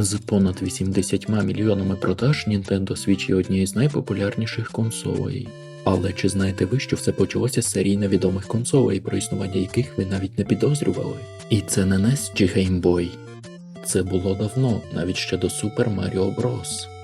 З понад 80 мільйонами продаж Nintendo Switch є однією з найпопулярніших консолей. Але чи знаєте ви, що все почалося з серії невідомих консолей, про існування яких ви навіть не підозрювали? І це не NES чи Game Boy. Це було давно, навіть ще до Super Mario Bros.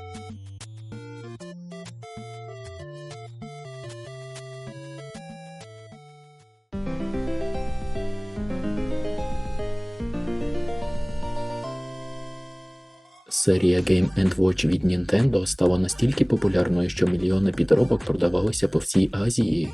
Серія Game Watch від Nintendo стала настільки популярною, що мільйони підробок продавалися по всій Азії.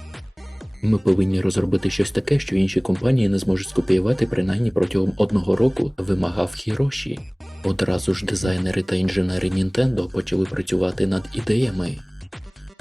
Ми повинні розробити щось таке, що інші компанії не зможуть скопіювати принаймні протягом одного року, вимагав Хіроші. Одразу ж дизайнери та інженери Nintendo почали працювати над ідеями.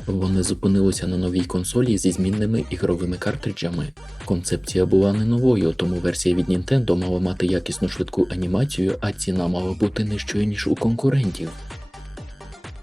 Вони зупинилися на новій консолі зі змінними ігровими картриджами. Концепція була не новою, тому версія від Nintendo мала мати якісну швидку анімацію, а ціна мала бути нижчою, ніж у конкурентів.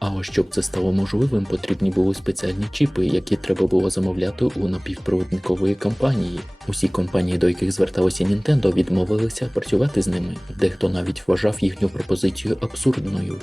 А щоб це стало можливим, потрібні були спеціальні чіпи, які треба було замовляти у напівпровідникової компанії. Усі компанії, до яких зверталося Nintendo, відмовилися працювати з ними, дехто навіть вважав їхню пропозицію абсурдною.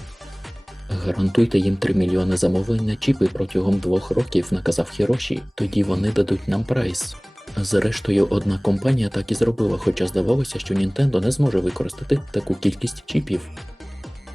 Гарантуйте їм 3 мільйони замовлень на чіпи протягом двох років, наказав Хіроші, тоді вони дадуть нам прайс. Зрештою, одна компанія так і зробила, хоча здавалося, що Nintendo не зможе використати таку кількість чіпів.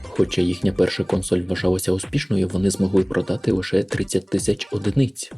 Хоча їхня перша консоль вважалася успішною, вони змогли продати лише 30 тисяч одиниць.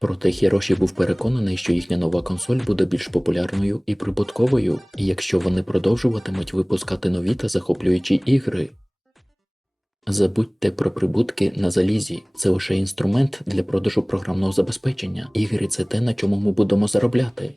Проте Хіроші був переконаний, що їхня нова консоль буде більш популярною і прибутковою, якщо вони продовжуватимуть випускати нові та захоплюючі ігри. Забудьте про прибутки на залізі, це лише інструмент для продажу програмного забезпечення. Ігри це те, на чому ми будемо заробляти.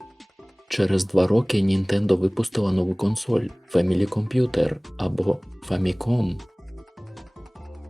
Через два роки Nintendo випустила нову консоль Family Computer або Famicom.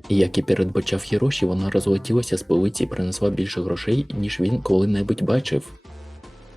Як і передбачав Хіроші, вона розлетілася з полиці і принесла більше грошей, ніж він коли-небудь бачив.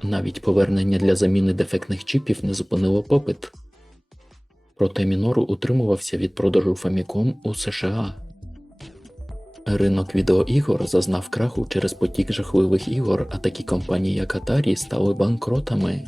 Навіть повернення для заміни дефектних чіпів не зупинило попит. Проте Мінору утримувався від продажу Famicom у США. Ринок відеоігор зазнав краху через потік жахливих ігор, а такі компанії, як Atari, стали банкротами.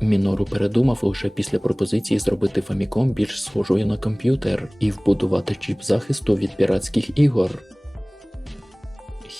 Мінору передумав лише після пропозиції зробити Famicom більш схожою на комп'ютер і вбудувати чіп захисту від піратських ігор.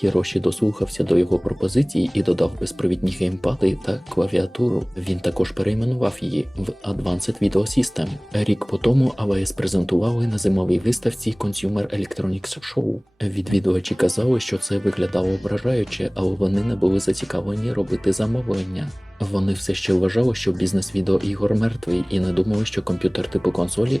Хіроші дослухався до його пропозиції і додав безпровідні геймпади та клавіатуру. Він також перейменував її в Advanced Video System. Рік по тому AWS презентували на зимовій виставці Consumer Electronics Show. Відвідувачі казали, що це виглядало ображаюче, але вони не були зацікавлені робити замовлення. Вони все ще вважали, що бізнес відеоігор мертвий, і не думали, що комп'ютер типу консолі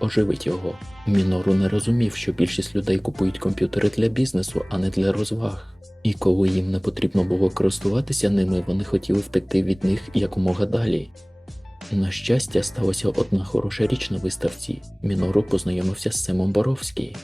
оживить його. Мінору не розумів, що більшість людей купують комп'ютери для бізнесу, а не для розваг. І коли їм не потрібно було користуватися ними, вони хотіли втекти від них якомога далі. На щастя, сталася одна хороша річ на виставці. Мінору познайомився з Семом Боровський.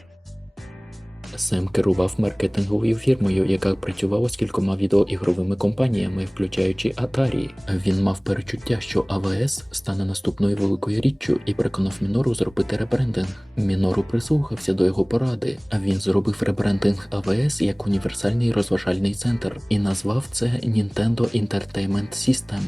Сем керував маркетинговою фірмою, яка працювала з кількома відеоігровими компаніями, включаючи Atari. Він мав перечуття, що АВС стане наступною великою річчю і переконав Мінору зробити ребрендинг. Мінору прислухався до його поради, він зробив ребрендинг АВС як універсальний розважальний центр і назвав це Nintendo Entertainment System.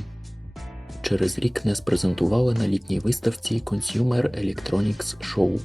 Через рік NES презентували на літній виставці Consumer Electronics Show.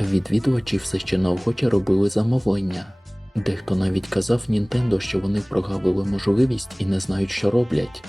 Відвідувачі все ще неохоче робили замовлення. Дехто навіть казав Нінтендо, що вони прогавили можливість і не знають, що роблять.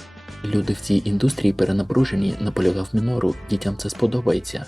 Люди в цій індустрії перенапружені, наполягав Мінору, дітям це сподобається.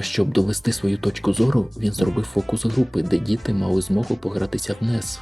Щоб довести свою точку зору, він зробив фокус групи, де діти мали змогу погратися в NES.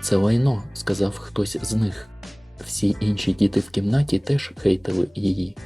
Це лайно, сказав хтось з них. Всі інші діти в кімнаті теж хейтили її.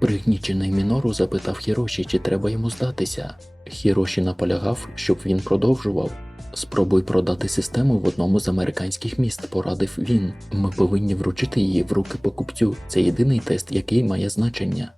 Пригнічений Мінору запитав Хіроші, чи треба йому здатися. Хіроші наполягав, щоб він продовжував. Спробуй продати систему в одному з американських міст, порадив він. Ми повинні вручити її в руки покупцю. Це єдиний тест, який має значення.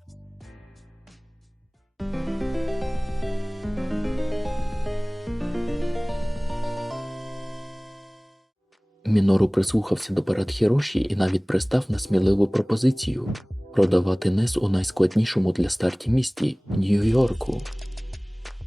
Мінору прислухався до порад Хіроші і навіть пристав на сміливу пропозицію продавати NES у найскладнішому для старті місті Нью-Йорку.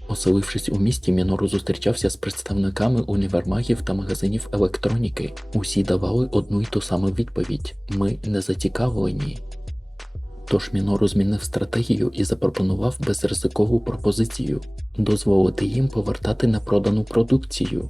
Оселившись у місті, Мінору зустрічався з представниками універмагів та магазинів електроніки. Усі давали одну й ту саму відповідь: ми не зацікавлені. Тож Мінору змінив стратегію і запропонував безризикову пропозицію дозволити їм повертати непродану продукцію.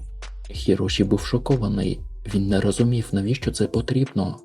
Хіроші був шокований, він не розумів, навіщо це потрібно.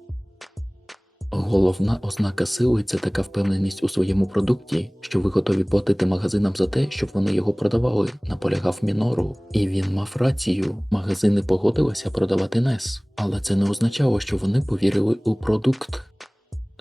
Головна ознака сили це така впевненість у своєму продукті, що ви готові платити магазинам за те, щоб вони його продавали, наполягав Мінору. І він мав рацію. Магазини погодилися продавати NES, але це не означало, що вони повірили у продукт.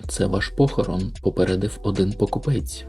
Це ваш похорон, попередив один покупець.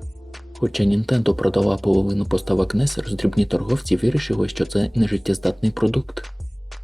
Хоча Nintendo продала половину поставок NES, роздрібні торговці вирішили, що це нежиттєздатний продукт.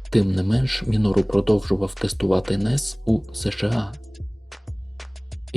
Тим не менш, Мінору продовжував тестувати NES у США.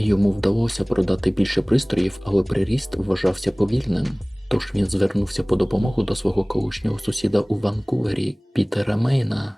Йому вдалося продати більше пристроїв, але приріст вважався повільним. Тож він звернувся по допомогу до свого колишнього сусіда у Ванкувері Пітера Мейна.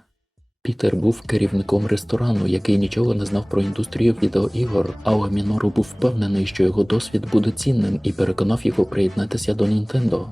Пітер був керівником ресторану, який нічого не знав про індустрію відеоігор, але Мінору був впевнений, що його досвід буде цінним і переконав його приєднатися до Нінтендо.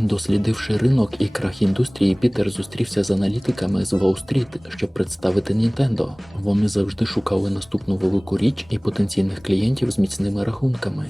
Дослідивши ринок і крах індустрії, Пітер зустрівся з аналітиками з Уолл-стріт, щоб представити Нінтендо. Вони завжди шукали наступну велику річ і потенційних клієнтів з міцними рахунками.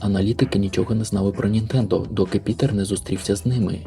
Аналітики нічого не знали про Нінтендо, доки Пітер не зустрівся з ними.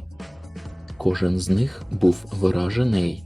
Кожен з них був виражений.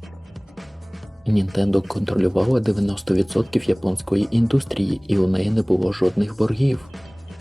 Нінтендо контролювала 90% японської індустрії, і у неї не було жодних боргів.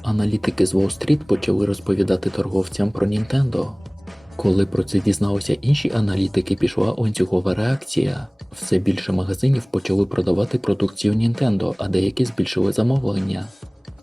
Аналітики з Уолл-стріт почали розповідати торговцям про Нінтендо. Коли про це дізналися інші аналітики, пішла ланцюгова реакція. Все більше магазинів почали продавати продукцію Нінтендо, а деякі збільшили замовлення.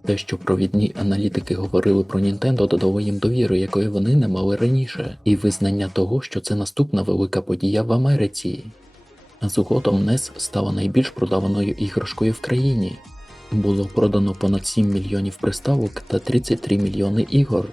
Те, що провідні аналітики говорили про Нінтендо, додало їм довіри, якої вони не мали раніше, і визнання того, що це наступна велика подія в Америці. Згодом NES стала найбільш продаваною іграшкою в країні. Було продано понад 7 мільйонів приставок та 33 мільйони ігор.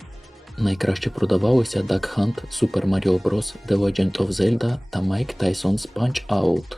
Найкраще продавалося Duck Hunt, Super Mario Bros. The Legend of Zelda та Mike Tyson's Punch Out.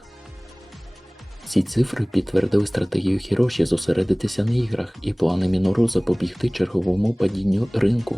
Ці цифри підтвердили стратегію Хіроші зосередитися на іграх і плани Мінору запобігти черговому падінню ринку.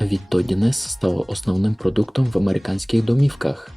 Відтоді NES стало основним продуктом в американських домівках.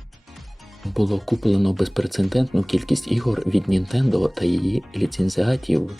Було куплено безпрецедентну кількість ігор від Nintendo та її ліцензіатів.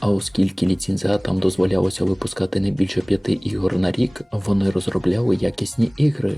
А оскільки ліцензіатам дозволялося випускати не більше п'яти ігор на рік, вони розробляли якісні ігри.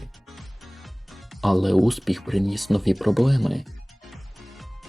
Але успіх приніс нові проблеми.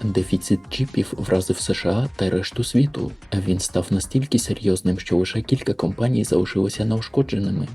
Дефіцит чіпів вразив США та решту світу. Він став настільки серйозним, що лише кілька компаній залишилися неушкодженими.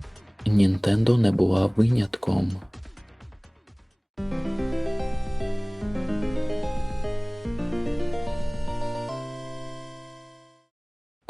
Нінтендо не була винятком.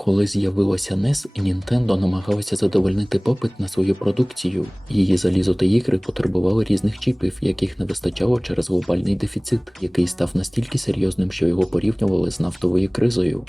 Коли з'явилося NES, Nintendo намагалася задовольнити попит на свою продукцію. Її залізо та ігри потребували різних чіпів, яких не вистачало через глобальний дефіцит, який став настільки серйозним, що його порівнювали з нафтовою кризою.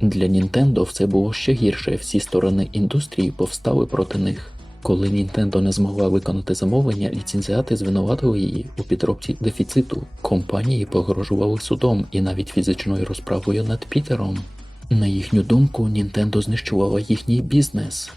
Для Nintendo все було ще гірше, всі сторони індустрії повстали проти них. Коли Nintendo не змогла виконати замовлення, ліцензіати звинуватили її у підробці дефіциту. Компанії погрожували судом і навіть фізичною розправою над Пітером. На їхню думку, Нінтендо знищувала їхній бізнес.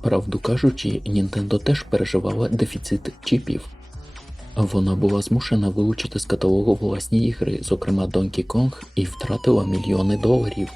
Правду кажучи, Нінтендо теж переживала дефіцит чіпів. Вона була змушена вилучити з каталогу власні ігри, зокрема Donkey Kong, і втратила мільйони доларів.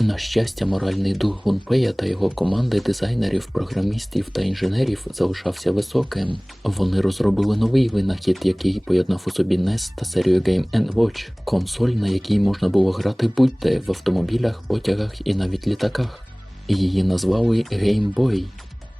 На щастя, моральний дух Гунпея та його команди дизайнерів, програмістів та інженерів залишався високим. Вони розробили новий винахід, який поєднав у собі NES та серію Game Watch, консоль, на якій можна було грати будь-де в автомобілях, потягах і навіть літаках. Її назвали Game Boy.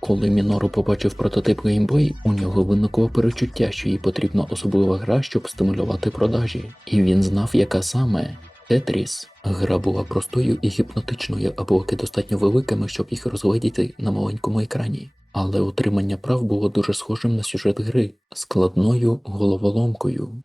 Коли Мінору побачив прототип Game Boy, у нього виникло перечуття, що їй потрібна особлива гра, щоб стимулювати продажі, і він знав, яка саме. Тетріс. Гра була простою і гіпнотичною, а блоки достатньо великими, щоб їх розгледіти на маленькому екрані. Але утримання прав було дуже схожим на сюжет гри, складною головоломкою.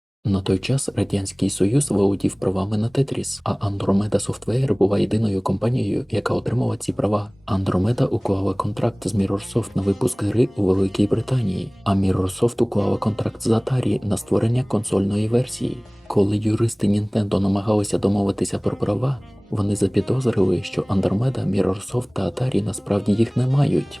На той час Радянський Союз володів правами на Тетріс, а Andromeda Software була єдиною компанією, яка отримала ці права. Andromeda уклала контракт з Mirrorsoft на випуск гри у Великій Британії, а Mirrorsoft уклала контракт з Atari на створення консольної версії. Коли юристи Nintendo намагалися домовитися про права, вони запідозрили, що Andromeda, Mirrorsoft та Atari насправді їх не мають.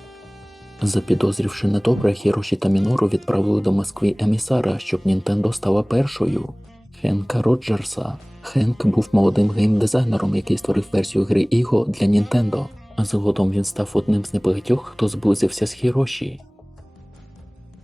Запідозрівши недобре, Хіроші та Мінору відправили до Москви емісара, щоб Нінтендо стала першою. Хенка Роджерса. Хенк був молодим геймдизайнером, який створив версію гри Іго для Nintendo. А згодом він став одним з небагатьох, хто зблизився з Хіроші.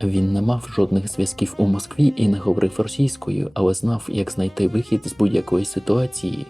Він не мав жодних зв'язків у Москві і не говорив російською, але знав, як знайти вихід з будь-якої ситуації.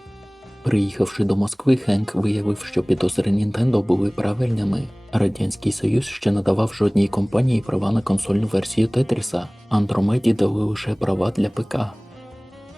Приїхавши до Москви, Хенк виявив, що підозри Нінтендо були правильними. Радянський Союз ще не давав жодній компанії права на консольну версію Тетріса, Андромеді дали лише права для ПК.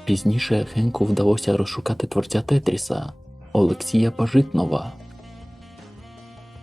Пізніше Хенку вдалося розшукати творця Тетріса Олексія Пажитнова.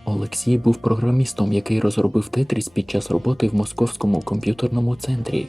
Олексій був програмістом, який розробив Тетріс під час роботи в московському комп'ютерному центрі.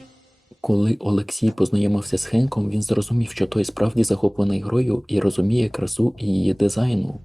Коли Олексій познайомився з Хенком, він зрозумів, що той справді захоплений грою і розуміє красу її дизайну.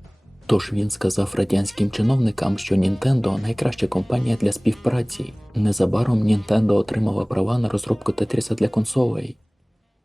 Тож він сказав радянським чиновникам, що Nintendo – найкраща компанія для співпраці. Незабаром Nintendo отримала права на розробку Тетріса для консолей.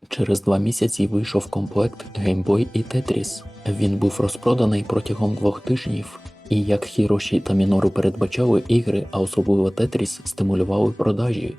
Через два місяці вийшов комплект Boy і Tetris. Він був розпроданий протягом двох тижнів, і як Хіроші та Мінору передбачали ігри, а особливо Тетріс, стимулювали продажі.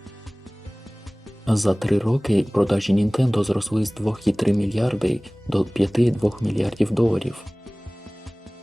За три роки продажі Nintendo зросли з 2,3 мільярди до 5,2 мільярдів доларів.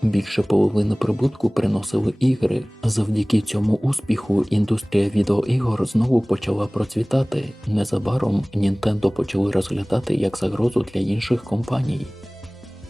Більше половини прибутку приносили ігри. Завдяки цьому успіху індустрія відеоігор знову почала процвітати. Незабаром Nintendo почали розглядати як загрозу для інших компаній.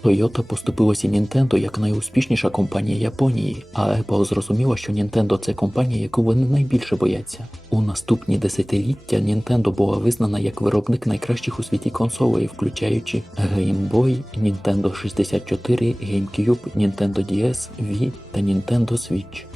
Toyota поступилася Nintendo як найуспішніша компанія Японії, а Apple зрозуміла, що Nintendo це компанія, яку вони найбільше бояться. У наступні десятиліття Nintendo була визнана як виробник найкращих у світі консолей, включаючи Game Boy, Nintendo 64, GameCube, Nintendo DS, Wii та Nintendo Switch.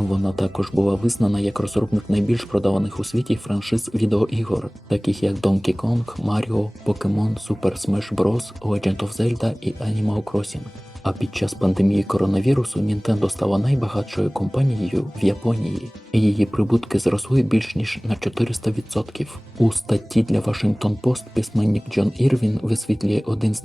Вона також була визнана як розробник найбільш продаваних у світі франшиз відеоігор, таких як Donkey Kong, Mario, Pokemon, Super Smash Bros., Legend of Zelda і Animal Crossing. А під час пандемії коронавірусу Nintendo стала найбагатшою компанією в Японії. Її прибутки зросли більш ніж на 400%. У статті для Washington Post письменник Джон Ірвін висвітлює один з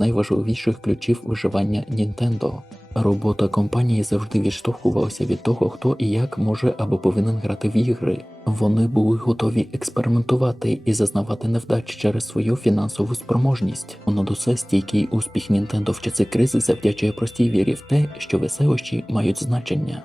найважливіших ключів виживання Nintendo. Робота компанії завжди відштовхувалася від того, хто і як може або повинен грати в ігри. Вони були готові експериментувати і зазнавати невдач через свою фінансову спроможність. Понад усе стійкий успіх Nintendo в часи кризи завдячує простій вірі в те, що веселощі мають значення.